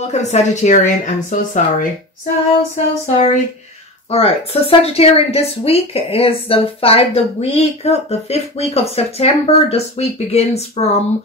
welcome Sagittarian. I'm so sorry. So, so sorry. All right. So Sagittarian, this week is the five, the week, the fifth week of September. This week begins from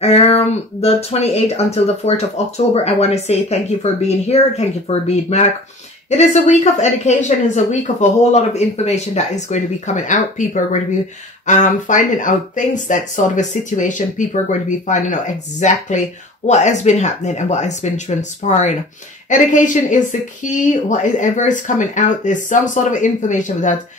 um, the 28th until the 4th of October. I want to say thank you for being here. Thank you for being back. It is a week of education. It's a week of a whole lot of information that is going to be coming out. People are going to be um, finding out things that sort of a situation. People are going to be finding out exactly what has been happening and what has been transpiring. Education is the key. Whatever is coming out, there's some sort of information that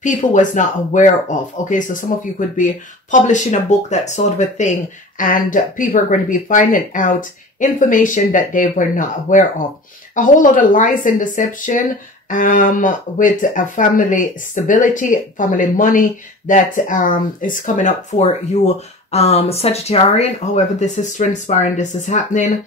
people was not aware of. Okay, so some of you could be publishing a book, that sort of a thing, and people are going to be finding out information that they were not aware of. A whole lot of lies and deception um, with a family stability, family money that um, is coming up for you, um, Sagittarian. However, this is transpiring, this is happening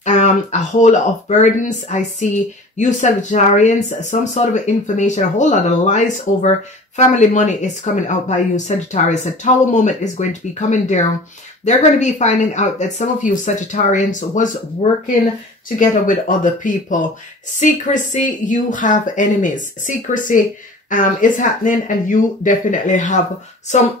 um, a whole lot of burdens. I see you Sagittarians, some sort of information, a whole lot of lies over family money is coming out by you Sagittarius. A tower moment is going to be coming down. They're going to be finding out that some of you Sagittarians was working together with other people. Secrecy, you have enemies. Secrecy um, is happening and you definitely have some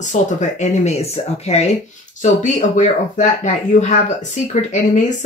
sort of enemies, okay? So be aware of that, that you have secret enemies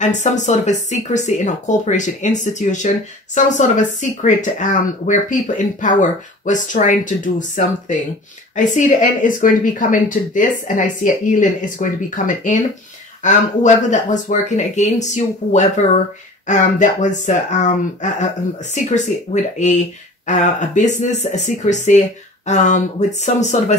and some sort of a secrecy in a corporation institution, some sort of a secret um, where people in power was trying to do something. I see the end is going to be coming to this and I see a healing is going to be coming in. Um, whoever that was working against you, whoever um, that was uh, um, a, a secrecy with a, uh, a business, a secrecy um, with some sort of a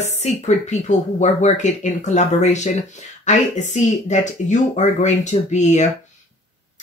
secret people who were working in collaboration. I see that you are going to be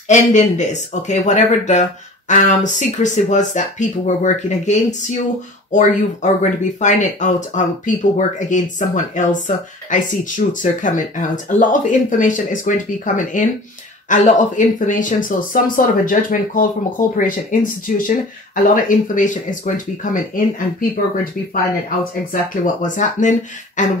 ending this, okay? Whatever the um, secrecy was that people were working against you or you are going to be finding out um, people work against someone else. So I see truths are coming out. A lot of information is going to be coming in a lot of information. So some sort of a judgment call from a corporation institution. A lot of information is going to be coming in and people are going to be finding out exactly what was happening and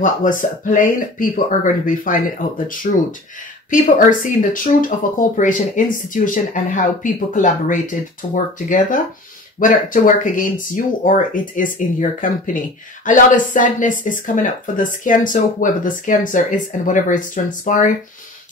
what was playing. People are going to be finding out the truth. People are seeing the truth of a corporation institution and how people collaborated to work together whether to work against you or it is in your company. A lot of sadness is coming up for this cancer, whoever this cancer is and whatever is transpiring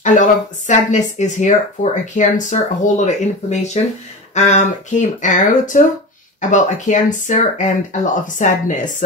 a lot of sadness is here for a cancer. A whole lot of information um, came out about a cancer and a lot of sadness.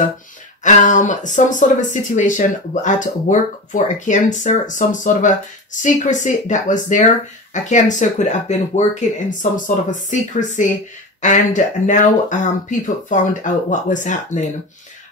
Um, some sort of a situation at work for a cancer, some sort of a secrecy that was there. A cancer could have been working in some sort of a secrecy and now um, people found out what was happening.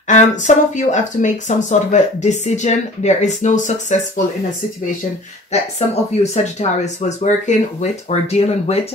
Um, some of you have to make some sort of a decision. There is no successful in a situation that some of you Sagittarius was working with or dealing with.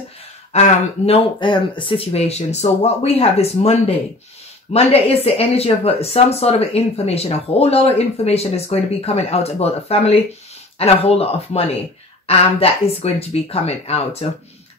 Um, no um, situation. So what we have is Monday. Monday is the energy of uh, some sort of information. A whole lot of information is going to be coming out about a family and a whole lot of money um, that is going to be coming out.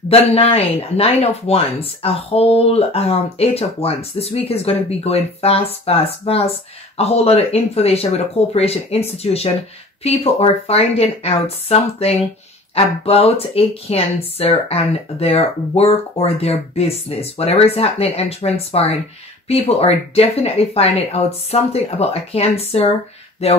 The nine, nine of wands, a whole um, eight of wands. This week is going to be going fast, fast, fast. A whole lot of information with a corporation institution. People are finding out something about a cancer and their work or their business. Whatever is happening and transpiring, people are definitely finding out something about a cancer their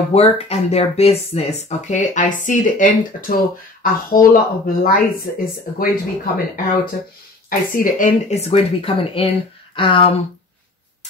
work and their business. Okay. I see the end to a whole lot of lies is going to be coming out. I see the end is going to be coming in. Um,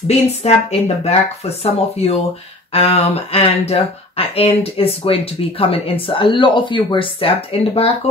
being stabbed in the back for some of you. Um, and uh, an end is going to be coming in. So a lot of you were stabbed in the back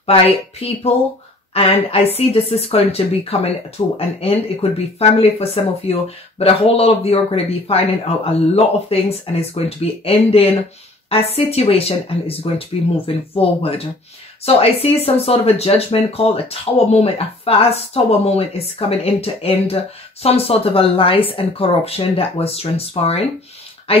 by people and I see this is going to be coming to an end. It could be family for some of you, but a whole lot of you are going to be finding out a lot of things and it's going to be ending a situation and is going to be moving forward. So I see some sort of a judgment call, a tower moment, a fast tower moment is coming in to end, some sort of a lies and corruption that was transpiring. I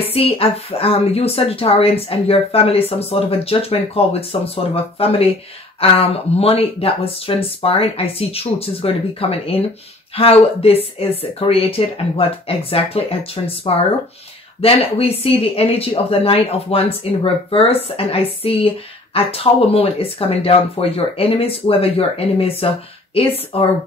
see um, you Sagittarians and your family, some sort of a judgment call with some sort of a family um, money that was transpiring. I see truth is going to be coming in, how this is created and what exactly had transpired. Then we see the energy of the nine of wands in reverse and I see a tower moment is coming down for your enemies, whoever your enemies uh, is or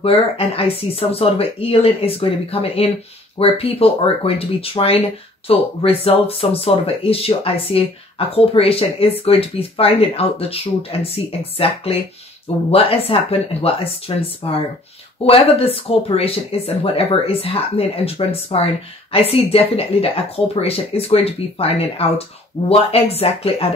were. And I see some sort of a healing is going to be coming in where people are going to be trying to resolve some sort of an issue. I see a corporation is going to be finding out the truth and see exactly what has happened and what has transpired. Whoever this corporation is and whatever is happening and transpiring, I see definitely that a corporation is going to be finding out what exactly had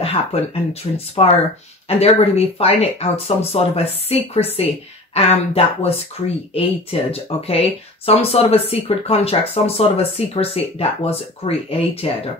happened and transpired. And they're going to be finding out some sort of a secrecy um, that was created. Okay. Some sort of a secret contract, some sort of a secrecy that was created.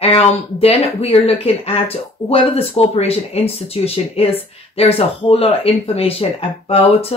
Um, then we are looking at whoever this corporation institution is. There's a whole lot of information about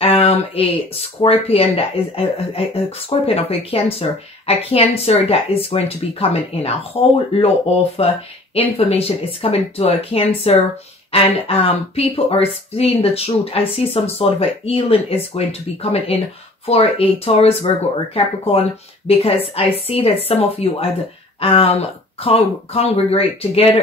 um, a Scorpio that is a, a, a, Scorpio of a cancer, a cancer that is going to be coming in. A whole lot of uh, information is coming to a cancer and um, people are seeing the truth. I see some sort of a healing is going to be coming in for a Taurus, Virgo, or Capricorn because I see that some of you are um, con congregate together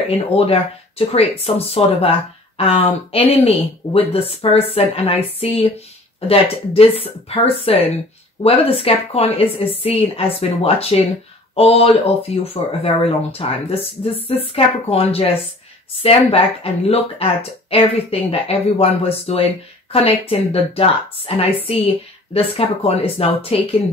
in order to create some sort of a um, enemy with this person. And I see that this person, whoever this Capricorn is, is seen as been watching all of you for a very long time. This, this, this Capricorn just stand back and look at everything that everyone was doing, connecting the dots. And I see this Capricorn is now taking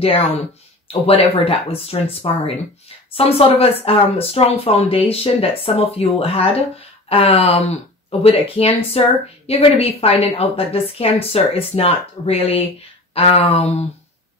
down whatever that was transpiring. Some sort of a um, strong foundation that some of you had um, with a cancer. You're going to be finding out that this cancer is not really um,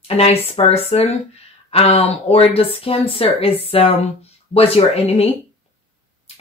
a nice person um, or this cancer is um, was your enemy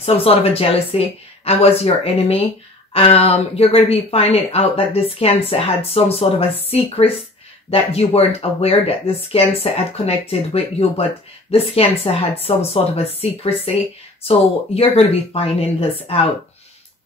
some sort of a jealousy and was your enemy. Um, you're going to be finding out that this cancer had some sort of a secret that you weren't aware that this cancer had connected with you, but this cancer had some sort of a secrecy. So you're going to be finding this out.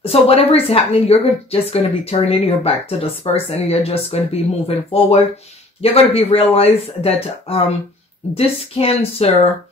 So whatever is happening, you're just going to be turning your back to this person. You're just going to be moving forward. You're going to be realize that um, this cancer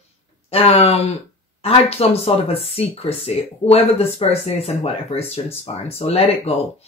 um, had some sort of a secrecy, whoever this person is and whatever is transpiring. So let it go.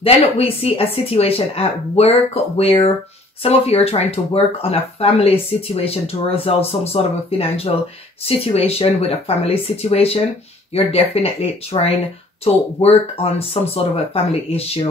Then we see a situation at work where some of you are trying to work on a family situation to resolve some sort of a financial situation with a family situation. You're definitely trying to work on some sort of a family issue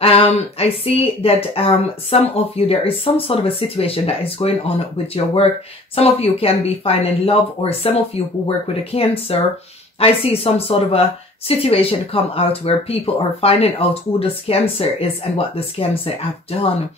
um, I see that um, some of you, there is some sort of a situation that is going on with your work. Some of you can be finding love or some of you who work with a cancer, I see some sort of a situation come out where people are finding out who this cancer is and what this cancer have done.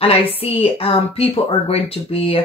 And I see um, people are going to be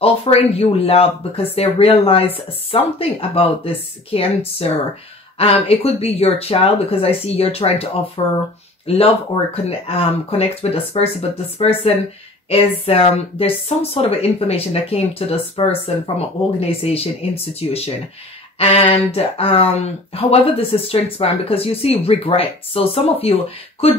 offering you love because they realize something about this cancer. Um, it could be your child because I see you're trying to offer love or con um, connect with this person, but this person is, um, there's some sort of information that came to this person from an organization, institution. And um, however this is transparent, because you see regret. So some of you could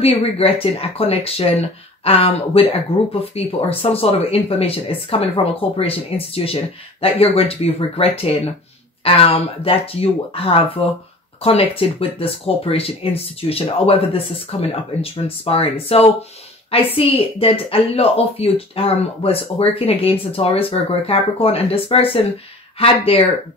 be regretting a connection um, with a group of people or some sort of information is coming from a corporation institution that you're going to be regretting um, that you have uh, connected with this corporation institution. However, this is coming up and transpiring. So I see that a lot of you um, was working against the Taurus, Virgo, Capricorn, and this person had their,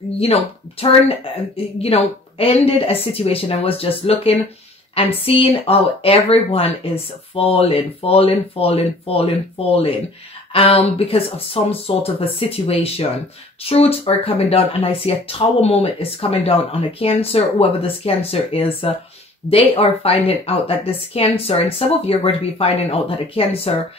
you know, turn, uh, you know, ended a situation and was just looking and seeing how everyone is falling, falling, falling, falling, falling um, because of some sort of a situation. Truths are coming down and I see a tower moment is coming down on a cancer, whoever this cancer is. Uh, they are finding out that this cancer, and some of you are going to be finding out that a cancer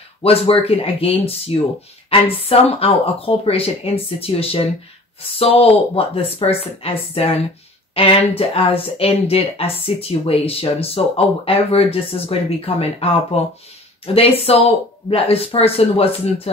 was working against you. And somehow a corporation institution saw what this person has done and has ended a situation. So however this is going to be coming up, they saw that this person wasn't,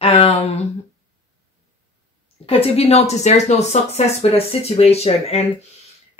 um, because if you notice, there's no success with a situation and,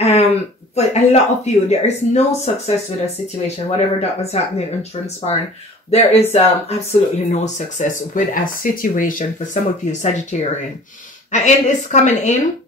um, but a lot of you, there is no success with a situation, whatever that was happening and transpiring. There is, um, absolutely no success with a situation for some of you, Sagittarian. And it's coming in,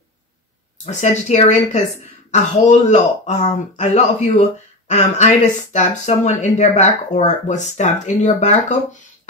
Sagittarian, because a whole lot. Um, a lot of you um, either stabbed someone in their back or was stabbed in your back.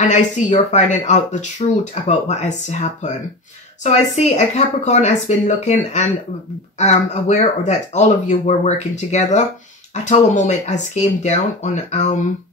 And I see you're finding out the truth about what has to happen. So I see a Capricorn has been looking and um, aware or that all of you were working together. A tower moment has came down on um,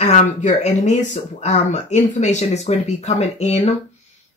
um, your enemies. Um, information is going to be coming in.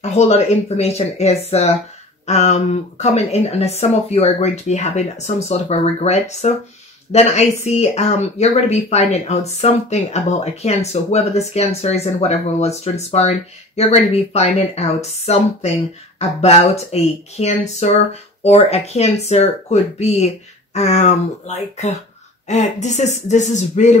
A whole lot of information is uh, um, coming in and some of you are going to be having some sort of a regret. So then I see um, you're going to be finding out something about a cancer, whoever this cancer is and whatever was transpiring, you're going to be finding out something about a cancer or a cancer could be um, like, uh, uh, this is, this is really,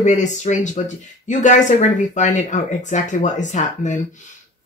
really strange, but you guys are going to be finding out exactly what is happening.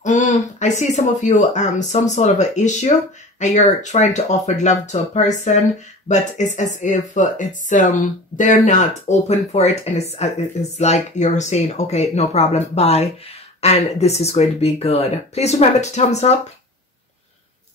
Mm, I see some of you, um, some sort of an issue and you're trying to offer love to a person, but it's as if uh, it's, um, they're not open for it. And it's, uh, it's like you're saying, okay, no problem. Bye. And this is going to be good. Please remember to thumbs up.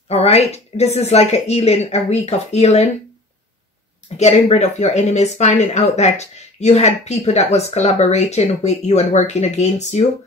All right. This is like a healing, a week of healing. Getting rid of your enemies, finding out that you had people that was collaborating with you and working against you.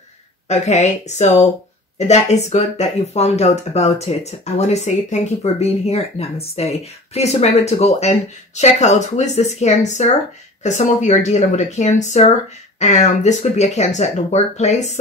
Okay. So, that is good that you found out about it. I want to say thank you for being here. Namaste. Please remember to go and check out who is this cancer because some of you are dealing with a cancer. Um, this could be a cancer at the workplace.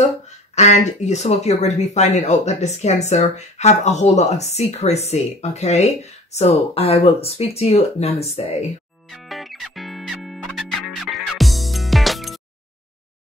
And you, some of you are going to be finding out that this cancer have a whole lot of secrecy. Okay. So I will speak to you. Namaste.